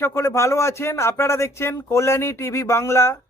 সকলে ভালো আছেন? আপনারা দেখছেন কল্যাণী টিভি বাংলা।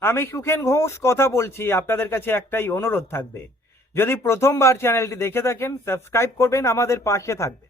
আমি সুখেন ঘোষ, কথা বলছি। আপনাদের কাছে একটাই অনুরোধ থাকবে। যদি প্রথমবার চ্যানেলটি দেখে থাকেন, সাবস্ক্রাইব করবেন, আমাদের পাশে থাকবে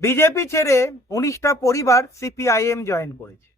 বিজেপি ছেড়ে উনিশটা পরিবার সিপিআইএম জয়েন করেছে।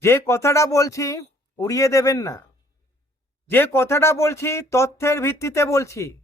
যে কথাটা বলছি, উড়িয়ে দেবেন না। যে কথাটা বলছি, তথ্যের ভিত্তিতে বলছি।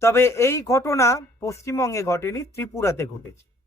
তবে এই ঘটনা পশ্চিমবঙ্গে ঘটেনি, ত্রিপুরাতে ঘটেছে।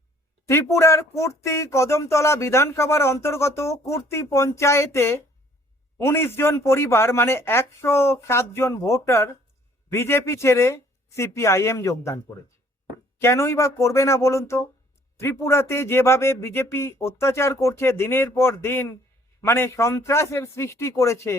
ত্রিপুরার কুর্তি কদমতলা বিধানসভার অন্তর্গত কুর্তি পঞ্চায়েতে উনিশ জন পরিবার মানে একশো সাত জন ভোটার বিজেপি ছেড়ে সিপিআইএম যোগদান করেছে। কেনই বা করবে না বলুন তো? ত্রিপুরাতে যেভাবে বিজেপি অত্যাচার করছে, দিনের পর দিন মানে সন্ত্রাসের সৃষ্টি করেছে,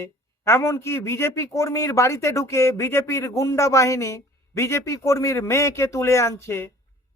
এমনকি বিজেপি কর্মীর বাড়িতে ঢুকে বিজেপির গুন্ডা বাহিনী, বিজেপি কর্মীর মেয়েকে তুলে আনছে,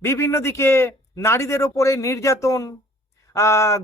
বিভিন্ন দিকে নারীদের ওপরে নির্যাতন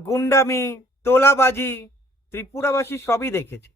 গুন্ডামি, তোলাবাজি, ত্রিপুরাবাসী সবই দেখেছে।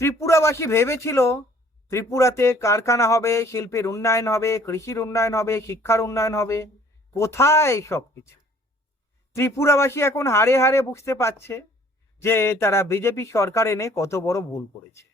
ত্রিপুরাবাসী ভেবেছিল ত্রিপুরাতে কারখানা হবে, শিল্পের উন্নয়ন হবে, কৃষির উন্নয়ন হবে, শিক্ষার উন্নয়ন হবে। কোথায় সব কিছু? ত্রিপুরাবাসী এখন হারে হারে বুঝতে পারছে যে তারা বিজেপি সরকার এনে কত বড় ভুল করেছে।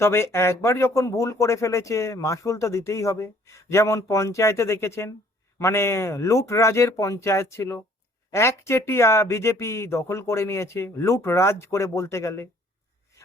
তবে একবার যখন ভুল করে ফেলেছে, মাসুল তো দিতেই হবে। যেমন পঞ্চায়েতে দেখেছেন মানে লুট রাজের পঞ্চায়েত ছিল। এক চেটিয়া বিজেপি দখল করে নিয়েছে লুট রাজ করে বলতে গেলে।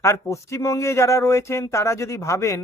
আর পশ্চিমবঙ্গে যারা রয়েছেন, তারা যদি ভাবেন,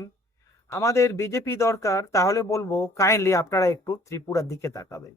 আমাদের বিজেপি দরকার, তাহলে বলব, কাইন্ডলি আপনারা একটু ত্রিপুরার দিকে তাকাবেন।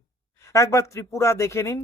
একবার ত্রিপুরা দেখে নিন,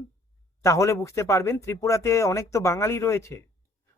তাহলে বুঝতে পারবেন, ত্রিপুরাতে অনেক তো বাঙালি রয়েছে,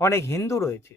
অনেক হিন্দু রয়েছে।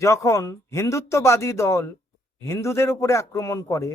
যখন হিন্দুত্ববাদী দল হিন্দুদের উপরে আক্রমণ করে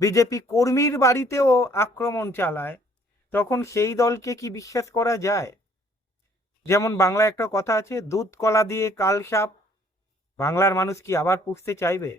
বিজেপি কর্মীর বাড়িতেও আক্রমণ চালায়, তখন সেই দলকে কি বিশ্বাস করা যায়? যেমন বাংলা একটা কথা আছে, দুধ কলা দিয়ে কাল সাপ, বাংলার মানুষ কি আবার পুষতে চাইবে?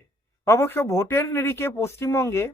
অবশ্য ভোটের নিরিখে পশ্চিমবঙ্গে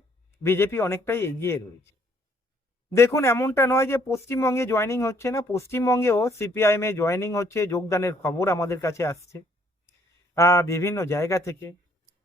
বিজেপি অনেকটাই এগিয়ে রয়েছে। দেখুন, এমনটা নয় যে পশ্চিমবঙ্গে জয়েনিং হচ্ছে না, পশ্চিমবঙ্গেও সিপিআইএম এ জয়েনিং হচ্ছে, যোগদানের খবর আমাদের কাছে আসছে বিভিন্ন জায়গা থেকে।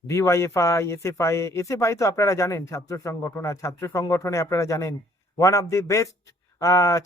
ডিওয়াইএফআই এসএফআই এসএফআই তো আপনারা জানেন, ছাত্র সংগঠন আর ছাত্র সংগঠনে আপনারা জানেন ওয়ান অফ দি বেস্ট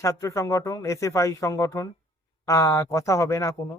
ছাত্র সংগঠন এসএফআই সংগঠন কথা হবে না কোনো।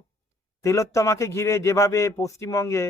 তিলোত্তমাকে ঘিরে যেভাবে পশ্চিমবঙ্গে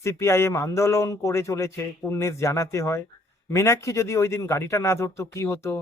সিপিআইএম আন্দোলন করে চলেছে কুন্নেস জানাতে হয়। মীনাক্ষী যদি ওই দিন গাড়িটা না ধরতো, কি হতো?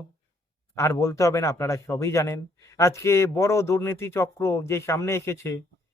আর বলতে হবে না, আপনারা সবই জানেন। আজকে বড় দুর্নীতি চক্র যে সামনে এসেছে,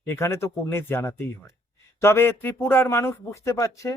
এখানে তো কুন্নেস জানাতেই হয়। তবে ত্রিপুরার মানুষ বুঝতে পারছে,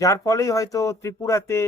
যার ফলেই হয়তো ত্রিপুরাতে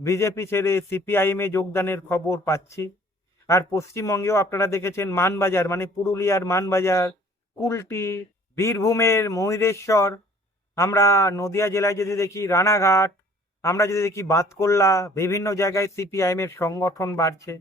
বিজেপি ছেড়ে সিপিআইএম যোগদানের খবর পাচ্ছি। আর পশ্চিমবঙ্গেও আপনারা দেখেছেন মানবাজার মানে পুরুলিয়ার মানবাজার, কুলটি, বীরভূমের ময়ূরেশ্বর, আমরা নদিয়া জেলায় যদি দেখি রানাঘাট, আমরা যদি দেখি বাতকল্লা, বিভিন্ন জায়গায় সিপিআইএম এর সংগঠন বাড়ছে।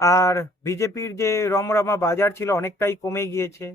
আর বিজেপির যে রমরমা বাজার ছিল অনেকটাই কমে গিয়েছে।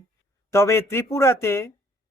তবে ত্রিপুরাতে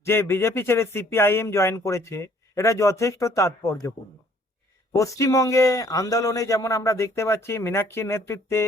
যে বিজেপি ছেড়ে সিপিআইএম জয়েন করেছে, এটা যথেষ্ট তাৎপর্যপূর্ণ। পশ্চিমবঙ্গে আন্দোলনে যেমন আমরা দেখতে পাচ্ছি, মীনাক্ষীর নেতৃত্বে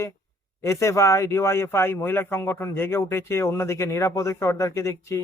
এসএফআই, ডিওয়াইএফআই, মহিলা সংগঠন জেগে উঠেছে, অন্যদিকে নিরাপদ সর্দারকে দেখছি।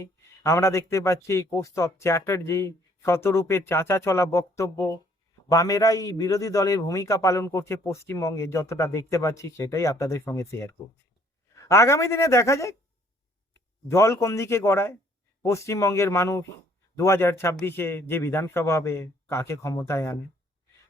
আমরা দেখতে পাচ্ছি কৌস্তব চ্যাটার্জি শতরূপের চাচা চলা বক্তব্য। বামেরাই বিরোধী দলের ভূমিকা পালন করছে পশ্চিমবঙ্গে, যতটা দেখতে পাচ্ছি সেটাই আপনাদের সঙ্গে শেয়ার করছি। আগামী দিনে দেখা যাক, জল কোন দিকে গড়ায়। পশ্চিমবঙ্গের মানুষ দু হাজার ছাব্বিশে যে বিধানসভা হবে, কাকে ক্ষমতায় আনে?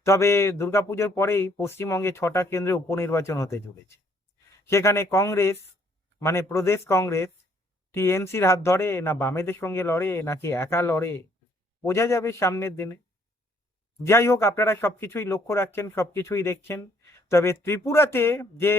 তবে দুর্গাপুজোর পরেই পশ্চিমবঙ্গে ছটা কেন্দ্রে উপনির্বাচন হতে চলেছে। সেখানে কংগ্রেস মানে প্রদেশ কংগ্রেস, টিএমসির হাত ধরে, না বামেদের সঙ্গে লড়ে, নাকি একা লড়ে, বোঝা যাবে সামনের দিনে। যাই হোক, আপনারা সবকিছুই লক্ষ্য রাখছেন, সবকিছুই দেখছেন। তবে ত্রিপুরাতে যে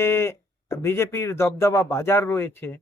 বিজেপির দবদবা বাজার রয়েছে,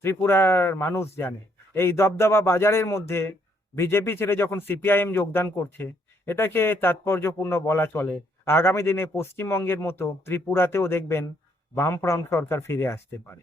ত্রিপুরার মানুষ জানে। এই দবদবা বাজারের মধ্যে বিজেপি ছেড়ে যখন সিপিআইএম যোগদান করছে, এটাকে তাৎপর্যপূর্ণ বলা চলে। আগামী দিনে পশ্চিমবঙ্গের মতো ত্রিপুরাতেও দেখবেন বামফ্রন্ট সরকার ফিরে আসতে পারে।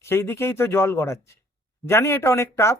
সেই দিকেই তো জল গড়াচ্ছে। জানি এটা অনেক টাফ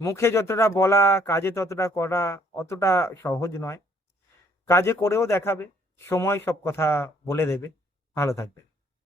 মুখে যতটা বলা, কাজে ততটা করা অতটা সহজ নয়। কাজে করেও দেখাবে, সময় সব কথা বলে দেবে। ভালো থাকবে